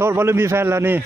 โสดบ่หรือมีแฟนแล้วนี่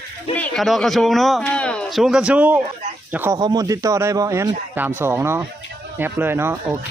กระดอกกระสูงเนาะเออสูงกระสูงจะขอข้อมูลติดต่อได้บ่แอน32เนาะแอปเลยเนาะโอเค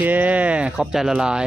ขอบใจละลาย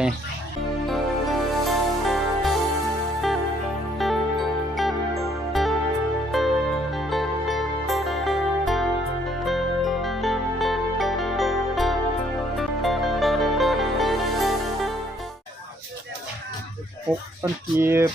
หกพันกีบ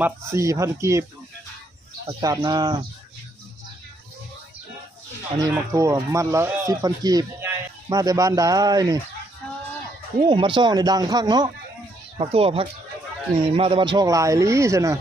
มัดสี่พันกีบอากาศนาอันนี้มักทั่วมัดละสิบพันกีบ มาแต่บ้านได้นี่อู้มัดช่องนี่ดังคักเนาะมักทั่วพักนี่มาแต่บ้านช่องหลายลีใช่นะ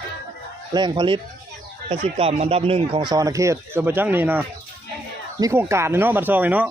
แรงผลิตกสิกรรมอันดับหนึ่งของซอนเขตกระจังนี่นะมีโครงการเนาะบัดซองเนาะ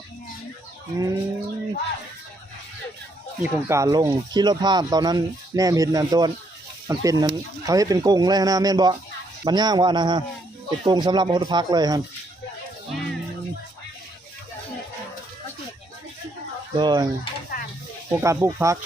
มีโครงการลงขี่รถผ่านตอนนั้นแน่เห็นนั่นตัว มันเป็นนั้นเขาเฮ็ดเป็นกรงเลยนะแม่นบ่บัญญัติว่านะฮะเป็นกรงสำหรับรถพักเลยฮะโดยโครงการปลูกพัก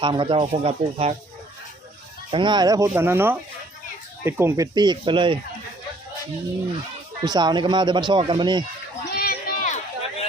ทำกับเจ้าโครงการปลูกพักก็ง่ายแล้วพูดแบบนั้นเนาะเป็นกรงเป็นปีกไปเลยผู้สาวนี่ก็มาแต่บ้านชอกกันมานี่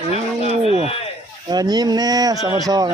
อู้เออยิ้มแน่สามบันซอก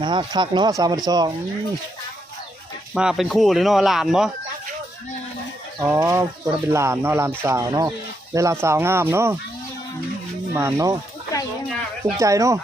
นะฮะคักเนาะสามบันซอกอืมมาเป็นคู่เลยเนาะหลานบ่อ๋อคนนั้นเป็นหลานเนาะหลานสาวเนาะได้หลานสาวงามเนาะอืมหมานเนาะใจยังไงภูมิใจเนาะ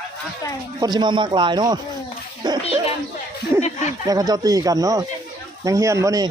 ใจคนสิมามากหลายเนาะตีกันยังเขาเจ้าตีกันเนาะยังเฮียนบ่นี่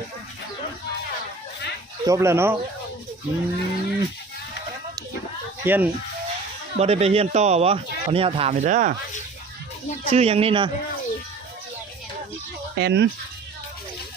จบแล้วเนาะอืมเฮียนบ่ได้ไปเฮียนต่อวะขออนุญาตถามอีกเด้อ ชื่อยังนี่นะแอน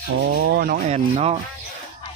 โอ้น้องแอนเนาะ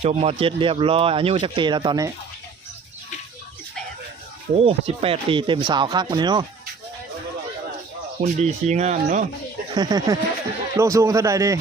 จบมเจ็ดเรียบร้อยอายุจักปีแล้วตอนนี้โอ้สิบแปดปีเต็มสาวคักวันนี้เนาะหุ่นดีสีงามเนาะโลกสูงเท่าใดดิ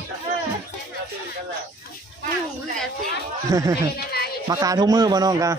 มาขายทุกมือบ่น้องกะ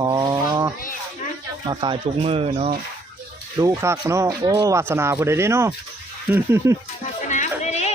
อ๋อ มาขายทุกมือเนาะ ดูคักเนาะโอ้วาสนาผู้ใดเด้เนาะชนะเลยดิ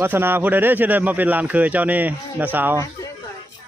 วาสนาผู้ใดเด้ที่ได้มาเป็นหลานเคยเจ้านี่นะสาว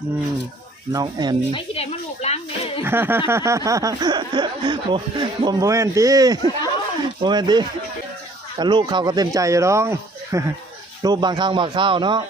อืมน้องแอนไม่คิดได้มาหลูบล้างเนี่ยบ่บ่บ่แม่นติบ่แม่นติกันลูกเขาก็เต็มใจอยู่น้องรูปบางครั้งบางข้าวเนาะ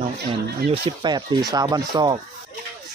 น้องแอนอายุ 18 ปีสาวบ้านซอก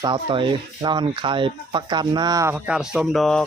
สาวต่อยเล่าหันขายประกันหน้าประกันสมดอก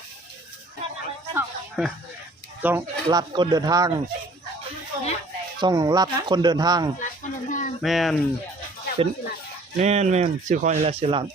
ต้องลัดคนเดินทางต้องลัดคนเดินทางคนเดินทางแม่นเป็นแม่นแม่นซื้อคอยและสิลัด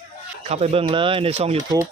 เข้าไปเบิ่งเลยในช่อง YouTube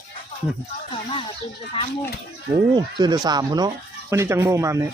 ขอมากกว่าตื่นไปสามโมงโอ้ตื่นแต่สามพุ่นเนาะวันนี้จังโมงมาเนี่ย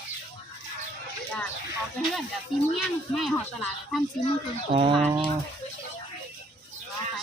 จะออกไปเพื่อนกับซีเมียนไม่หอดตลาดท่านซีเมียนคืออ๋อ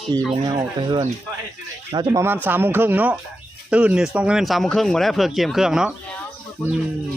สี่โมงยังออกไปเฮือนน่าจะประมาณสามโมงครึ่งเนาะตื่นนี่ต้องให้เป็นสามโมงครึ่งหมดแล้วเพื่อเกมเครื่องเนาะ อืม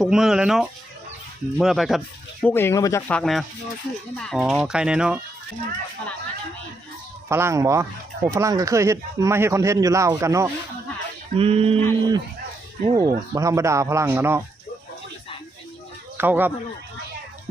ทุกๆมื้อเลยเนาะเมื่อไปกับปลูกเองแล้วมาจักพักเนี่ยโลถือขึ้นมาอ๋อใครในเนาะตลาดกันยังไงฝรั่งบ่โอ้ฝรั่งก็เคยเฮ็ดมาเฮ็ดคอนเทนต์อยู่ลาวกันเนาะมาถ่ายอืมโอ้บ่ธรรมดาฝรั่งกันเนาะเขากับ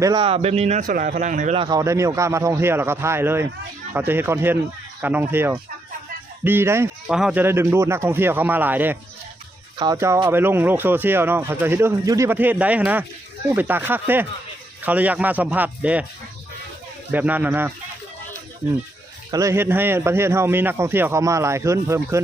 เวลาแบบนี้นะสลายฝรั่งในเวลาเขาได้มีโอกาสมาท่องเที่ยวแล้วก็ถ่ายเลย เขาจะเฮ็ดคอนเทนต์การท่องเที่ยว ดีได้เพราะเขาจะได้ดึงดูดนักท่องเที่ยวเข้ามาหลายเด้ เขาจะเอาไปลงโลกโซเชียลเนาะเขาจะเห็นเอออยู่ที่ประเทศใดหั้นนะอู้ไปตาคักเด้เขาเลยอยากมาสัมผัสเด้แบบนั้นนะนะอืมก็เลยเฮ็ดให้ประเทศเฮามีนักท่องเที่ยวเข้ามาหลายขึ้น เพิ่มขึ้น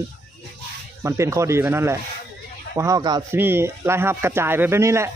มันเป็นข้อดีไปนั่นแหละว่าเฮาก็สิมีรายรับกระจายไปแบบนี้แหละ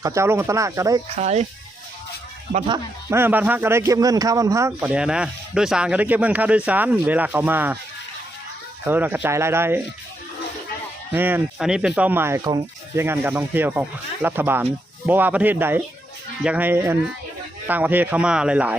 เขาเจ้าลงตลาดก็ได้ขายบ้านพักเออบ้านพักก็ได้เก็บเงินค่าบ้านพักประเดี๋ยวนะโดยสารก็ได้เก็บเงินค่าโดยสารเวลาเขามาเขาเรากระจายรายได้ แน่นอันนี้เป็นเป้าหมายของเรื่องงานการท่องเที่ยวของรัฐบาลบ่ว่าประเทศใดอยากให้อันต่างประเทศเข้ามาหลาย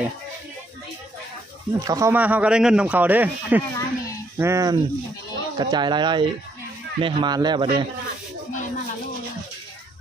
ๆ เขาเข้ามาเขาก็ได้เงินของเขาเด้แม่ร้านเนี่ยแน่นกระจายรายได้แม่มานแล้วบัดนี้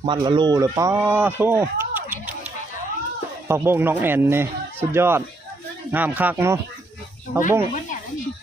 มัดละลูเลยป้าโธ่ผักบงน้องแอนเนี่สุดยอดงามคักเนาะผักบง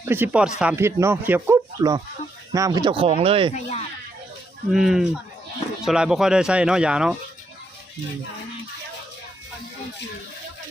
คือสิปอดสารพิษเนาะเขียวกุ๊บเหรอ งามคือเจ้าของเลยขยะอืมส่วนหลายบ่ค่อยได้ใช้เนาะยาเนาะอืม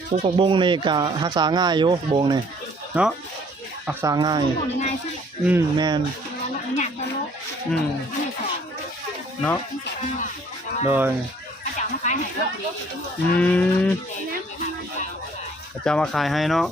ปลูกผักบุ้งนี่ก็รักษาง่ายอยู่ผักบุ้งนี่เนาะรักษาง่ายโอ้ยง่ายสุดอืมแม่นหยักตะลุกอืมไม่สองเนาะไม่สองโดยถ้าจะเอามาขายให้ก็เด็กอืมก็จะมาขายให้เนาะ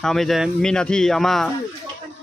เฮามีแต่มีหน้าที่เอามา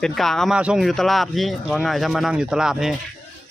เป็นกลางเอามาส่งอยู่ตลาดนี่ว่าง่ายฉันมานั่งอยู่ตลาดนี่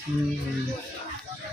อืม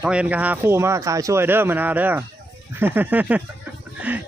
ต้องเอ็นก็หาคู่มาขายช่วยเด้อมื้อหนาเด้อ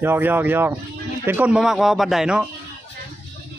หยอกหยอกหยอกเป็นคนบ่มักเว้าบัดใดเนาะ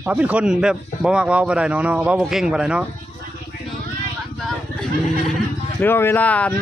ว่าเป็นคนแบบบ่มักเว้าบัดใดเนาะเนาะเว้าบ่เก่งบัดใดเนาะอืมหรือว่าเวลาอัน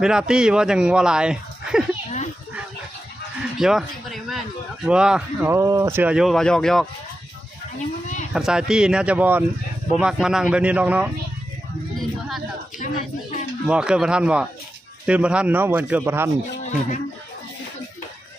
เวลาตี้ว่าจังว่าหลายเยอะบริมาณอยู่แล้วว่าโอ้เสืออยู่ว่ายอกยอกอันยังไม่ แม่คันสายตี้เนี่ยจะบอลบ่มักมานั่งแบบนี้ดอกเนาะบ่ทันดอกตื่นมาสิทันบ่เกิดบ่ทันบ่ตื่นบ่ทันเนาะบ่เกิดบ่ทัน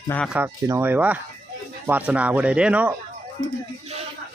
นะฮะครับพี่น้อยวะวาสนาผู้ใดเด้เนาะ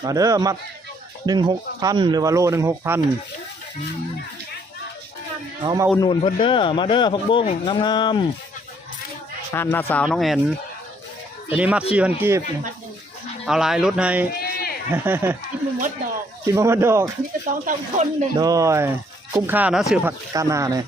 มาเด้อมัด16,000หกพันหรือว่าโล16,000อืมเอามาอุดหนุนเพิ่นเด้อมาเด้อพกบุ้งงามๆห้านน้าสาวน้องแอนอันนี้มัด4,000กีบเอาลายลดให้ กินบ่หมดดอกกินบ่หมดดอกมีแต่สองสามคนหนึ่งโดยคุ้มค่านะซื้อผักกาดหนาเนี่ย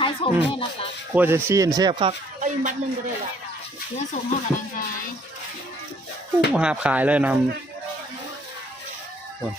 ขายส่งได้ราคาครัวจะซีนแซ่บคักเอาอีกมัดหนึงก็ได้ละเนื้อส่งเท่ากับนางขายผู้หาบขายเลยนำโอ้ย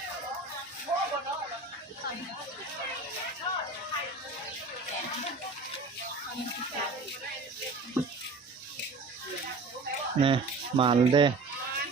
นี่มาแล้วเด้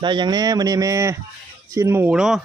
ได้อย่างนี้มื้อนี้แม่ชิ้นหมูเนาะ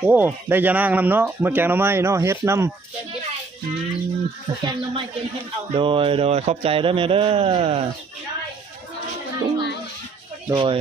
โอ้ได้ยานางนำเนาะมื้อแกงหน่อไม้เนาะเฮ็ดนำแกงเห็ดอืมแกงหน่อไม้แกงเห็ดเอาโดยโดยขอบใจเด้อแม่เด้อโดย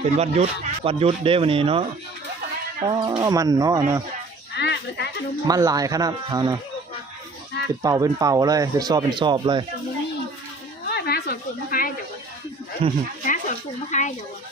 เป็นวันหยุดวันหยุดเด้วันนี้เนาะอ๋อมันเนาะเนาะอะไปขายขนมมันหลายขนาดเอาเนาะเป็นเป่าเป็นเป่าเลยเป็นซอบเป็นซอบเลย ลุ่มมาขายเดี๋ยวก่อนมาสวนกลุ่มมาขายเดี๋ยวก่อน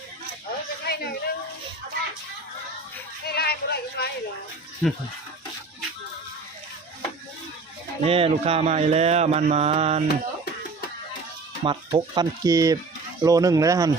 นี่ลูกค้ามาอีกแล้วมันมันหมัดหกพันกีบโลหนึ่งเลยฮัน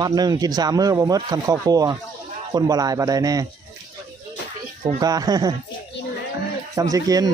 มัดหนึ่งกินสามมื้อบ่หมดคันครอบครัว คนบ่หลายปานใดแน่คงกล้ากินเลยจำสิกิน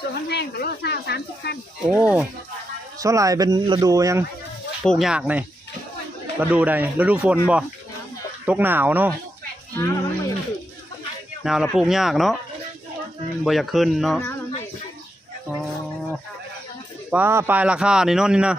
ส่วนแพงกับโลเท่าสามสิบพันโอ้ส่วนหลายเป็นฤดูยังปลูกยากนี่ฤดูใดฤดูฝนบ่ตกหนาวเนาะอืมหนาวแล้วปลูกยากเนาะอืมบ่อยากขึ้นเนาะน้ำเราไม่อ๋อป้าปลายราคานี่เนาะนี่นะ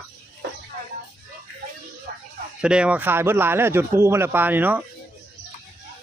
แสดงว่าขายเบิดหลายแล้วจุดปูมันแหละปลานี่เนาะ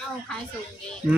เอาขายส่งเองอื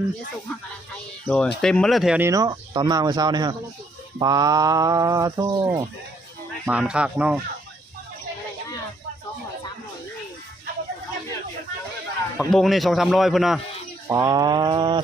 มเดี๋ยวส่งทางการไทยเองโดยเต็มหมาเลยแถวนี้เนาะตอนมาเมื่อเช้านี่ฮะก็เลยส่ง ปลาโทหมานคักเนาะอะไรนะสองร้อยสามร้อยเลยผักบงนี่สองสามร้อยพุ่นนะปลา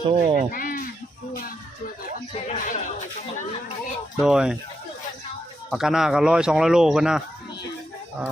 โทหน้าตัวตัวกับต้นสูงอะไรเลยสองร้อยเลยโดยปากกาหน้าก็ร้อยสองร้อยโลพุ่นนะอ่า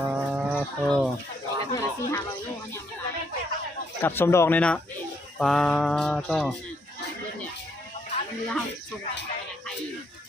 โทแล้วตัวละสี่ห้าร้อกัดสมดอกนี่นะปลาโทเดือนเนี่ยมันจะให้ส่ง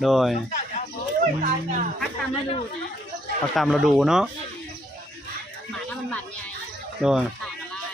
โดยพักตามมาดูนะปักตามเราดูเนาะหมาหน้ามันบาดใหญ่โดยขายอะไร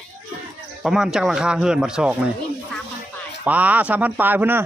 ประมาณจักราคาเฮือนบัดซอกนี่วิ่งสามพันปลายปลาสามพันปลายพุ่นนะ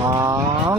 อ๋อ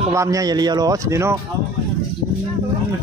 ก็วันใหญ่อย่าเลียรอสิเนาะอืม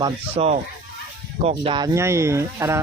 บัดซอกกอกยาใหญ่อันนะ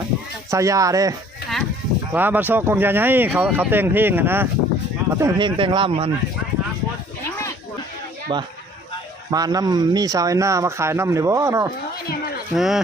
สายาเด้ฮะว่าบัดซอกกอกยาใหญ่เขาเขาแต่งเพลงอะนะเขาแต่งเพลงแต่งล่ำมัน อันนี้แม่ บ่มาน้ำมีสาวไอ้หน้ามาขายน้ำนี่บ่เนาะโอ้ยเนี่ยมาหลังเออ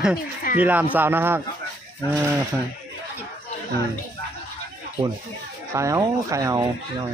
มีร้านสาวนะฮักเออเออคุณขายเอาขายเอาพี่น้อย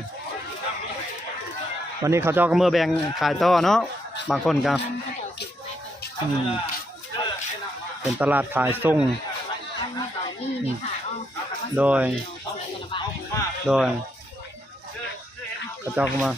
วันนี้เขาเจ้าก็มือแบ่งขายต่อเนาะบางคนก็อืมเป็นตลาดขายส่งนี่ค่ะเอาโดย โดย เขาเจ้าก็มา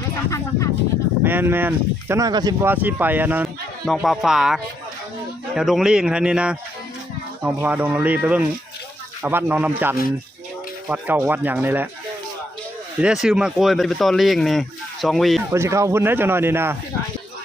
ไม่สำคัญสำคัญเลยเนาะแมนแมนเจ้าน้อยก็สิว่าสิไปอันนั้นน้องปลาฝาแถวดงลิงท่านนี้นะน้องปลาฝาดงลีไปเบิ่งอาวัดน้องน้ำจันทร์วัดเก่าวัดอย่างนี่แหละสิได้ซื้อมาโกยไปไปต้นลิงนี่สองวีเพิ่นสิเข้าพุ่นได้อเจ้าน้อยนี่นะ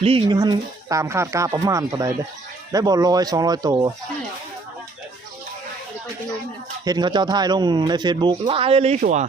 ลิงอยู่หันตามคาดการณ์ประมาณเท่าใดเด้อได้บ่ร้อยสองร้อยโตวนี่เหรอไปไปลงเลยเห็นเขาเจ้าถ่ายลงใน Facebook หลายอีหลีคือว่า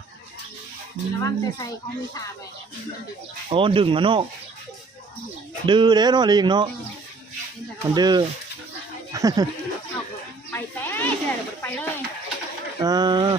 ระวังแต่ใส่ของมีชาไปมันดึงโอ้ดึงอะเนาะดื้อเด้เนาะลิงเนาะมันดื้อเอาไปแต่เดี๋ยวไปเลยเอ่อ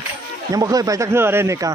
ยังบ่เคยไปจักเทื่อได้นี่กะ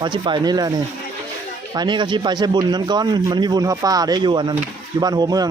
ว่าสิไปนี่แหละนี่ไปนี่ก็สิไปใช้บุญนั่นก่อนมันมีบุญพระป่าได้อยู่อันนั้นอยู่บ้านหัวเมือง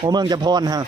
หัวเมืองจะพรฮะ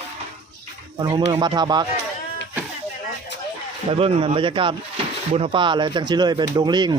บ้านหัวเมืองบ้านทาบักไปเบิ่งกันบรรยากาศบุญพระป่าแล้วจังสิเลยเป็นดงลิง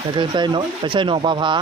แต่ก็ไปเนาะไปใช้หนองปลาผา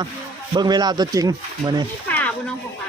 เบิ่งเวลาตัวจริงมื้อนี้ป่าบุญน้องของป่า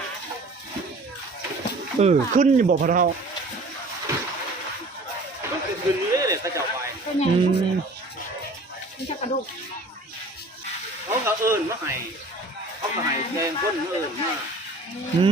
เออขึ้นอยู่บ่พะเท่าขึ้นเลยเลยเขาจะเอาไปเป็นยังอืไงมมีแค่กระดูกเขาก็เอิญมาให้เขาก็ให้แกงคนเอิญมาอื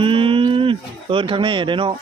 มเอิ้นข้างนี้เด้เนาะ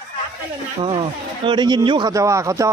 เออเออได้ยินอยู่เขาจะว่าเขาจะ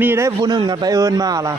มีได้ผู้หนึงกันไปเอินมาล่ะ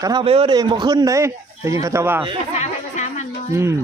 กันเฮาไปเอินเองบ่ขึ้นเด้ ได้ยินเขาจะว่า ภาษาภาษามันเนาะอืม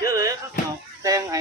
เยอะเลยเขาเอาแกงให้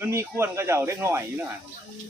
มันมีควรก็จะเอาเล็กหน่อยอยู่นะ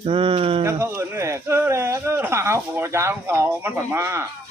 เออแล้วเขาเอิญเลยก็เลยก็หาหัวจ้างเขามันผ่านมา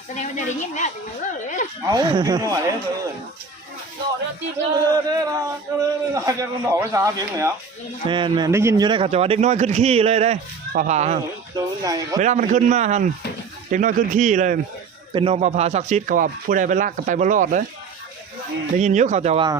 แสดงว่าจะได้ยินแล้วแต่เออเอาเล็กหน่อยเลยเอิญโดดเดือดจีบก็เลเลยยได้ละก็เลยได้ละจะก็หนอกภาษาเพียงแล้วแม่นแม่นได้ยินอยู่ได้เขาจะว่าเด็กน้อยขึ้นขี้เลยได้ปลาผาฮะตัวไหนเขาเวลามันขึ้นมาหั่นเด็กน้อยขึ้นขี้เลย เป็นนองปลาผาศักดิ์สิทธิ์เขาว่าผู้ใดไปลักก็ไปบ่รอดเด้ ได้ยินอยู่เขาจะว่า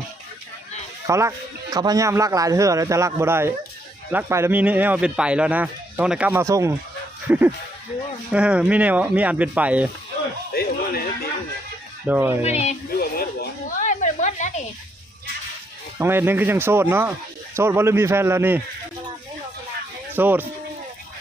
เขาลักเขาพยายามลักหลายเทื่อแล้วแต่ลักบ่ได้ลักไปแล้วมีแนวเป็นไปแล้วนะต้องได้กลับมาส่งเออมีแนวมีอันเป็นไปเฮ้ยเอามือเลยตีมือโดยไม่นี่ดูว่ามือหัวโอ้ยมันเบิดแล้วนี่น้องเอ็ดนึงคือยังโสดเนาะโสดบ่หรือมีแฟนแล้วนี่โสด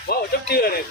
ว้าวจับเจือเลย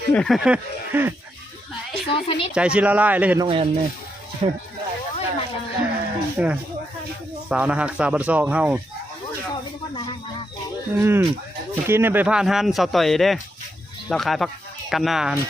โซชนิดใจชิละลายเลยเห็นน้องแอนนี่ เออสาวนะฮักสาวบัดซอกเฮาอืมเมื่อกี้เนี่ยไปผ่านหันสาวต่อยเด้ เราขายผักกันนาหัน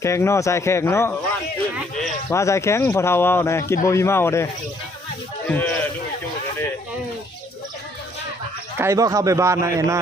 แข็งเนาะใส่แข็งเนาะว่านขึ้นนี่ว่าใส่แข็งพอเท่าเอาเนี่ยกินบ่มีเมาเด้เออดูจูกันเลยไกลบ่เข้าไปบ้านนะเอ็นนะ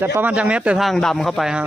จะประมาณจังเมตรแต่ทางดำเข้าไปฮะ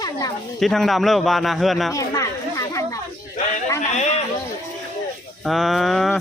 ทางดำที่ทางดำเริ่มบ้านนะเฮือนนะางดำทางเลยอ่า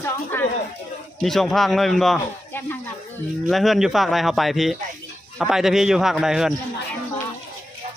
สองทางมีช่วงภาคเลยแมันบ่แก้มทางดำเลยอืมแล้วเฮือนอยู่ภาคใดเฮาไปพี่เอาไปแต่พี่อยู่ภาคใดเฮือนเป็นหมอแอนบอก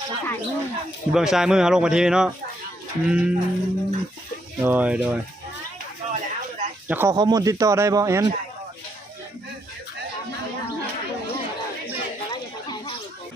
จะใส่มืออยู่เบื้องซ้ายมือเฮาลงมาทีเนาะ อืมโดยโดยจะขอข้อมูลติดต่อได้บ่แอน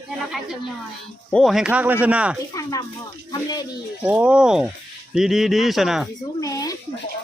ในราคาเชียวน้อย โอ้แห่งคักเลยสนะที่ทางดำบอกทำเลดี โอ้ ดีดีดีสนะสูงแน่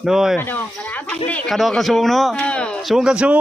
โดยกระดองกระแล้วทำเลกระดอกกระสูงเนาะเออสูงกระสู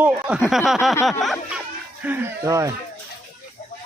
โดย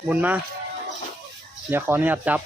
หมุนมาเดี๋ยวขออนุญาตจับ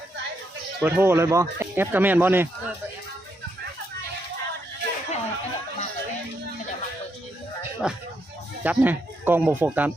เบอร์โทรเลยบ่เอฟกระแมนบ่นี่อะจับไงกล้องบ่โฟกัส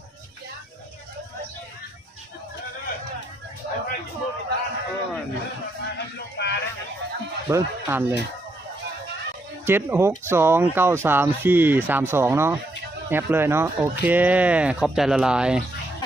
เบิ้งอ่านเลยเจ็ดหกสองเก้าสามสี่สามสองเนาะแอปเลยเนาะโอเค ขอบใจละลาย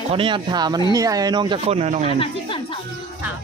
ขออนุญาตถามมันมีไอ้น้องจักคนนะน้องแอนมาที่ก่อนสาวสาว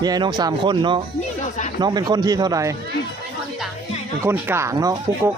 มีไอ้น้องสามคนเนาะนี่เราสาวน้องเป็นคนที่เท่าไหร่เป็นคนกลางเป็นคนกลางเนาะผู้กก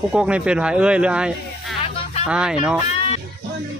ผู้กกนี่เป็นภายเอ้ยหรือไอ้อ้ายเนาะ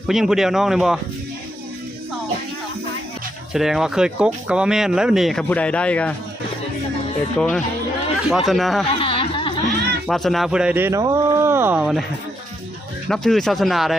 ผู้หญิงผู้เดียวน้องนี่บ่สองมีสองคนแสดงว่าเคยกกกับว่าแม่นแล้วนี่ครับผู้ใดได้ก็ เคยกกวาสนาวาสนาผู้ใดเด้เนาะวันนี้นับถือศาสนาใด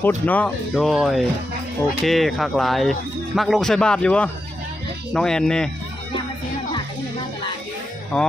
พุทธเนาะโดย โอเคคักหลาย มักลงใส่บาตรอยู่วะน้องแอนนี่อ๋อ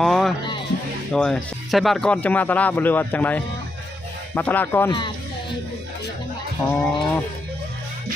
โดยใส่บาตรก่อนจังมาตลาดบ่หรือว่าจังไดมาตลาดก่อนอ๋อ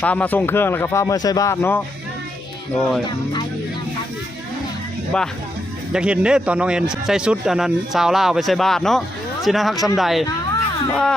ฟ้ามาส่งเครื่องแล้วก็ฟ้าเมื่อใส่บาตรเนาะโดย บ้าอยากเห็นเด้ตอนน้องเอ็นใส่ชุดอันนั้นสาวลาวไปใส่บาตรเนาะสินะฮักซำใดบ้า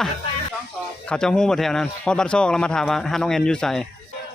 เขาจะฮู้บ่แถวนั้นฮอดบัดซอกแล้วมาถามว่าหาน้องเอ็นอยู่ไส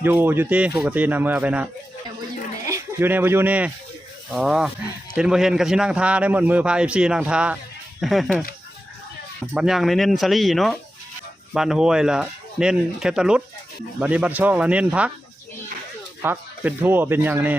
อยู่อยู่ที่ปกตินะเมื่อไปนะแต่ว่าอยู่ไหนอยู่ในบ่อยู่นี่อ๋อเห็นบ่เห็นก็สินั่งท่าได้หมดมือพา FC นั่งท่าบัดย่างนี่เน้นสลีเนาะบ้านห้วยละเน้นแคตาลุดบัดนี้บัดช่องละเน้นพักมีพักเป็นทั่วเป็นหยังนี่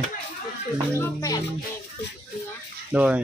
โดย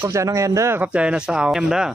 ขอบใจน้องแอนเดอร์ขอบใจนะสาวแอมเดอร์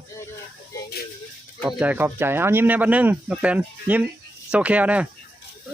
ขอบใจขอบใจเอายิ้มในบัดนึงนักเป็นยิ้มโซแคลเนี่ยเอ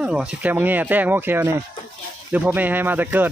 อโอ้สิแคลมาแง่แต้งว่าแคลนี่หรือพ่อแม่ให้มาแต่เกิด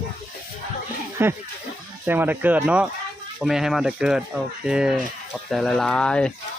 แต้งมาแต่เกิดเนาะพ่อแม่ให้มาแต่เกิดโอเคขอบใจหลายๆ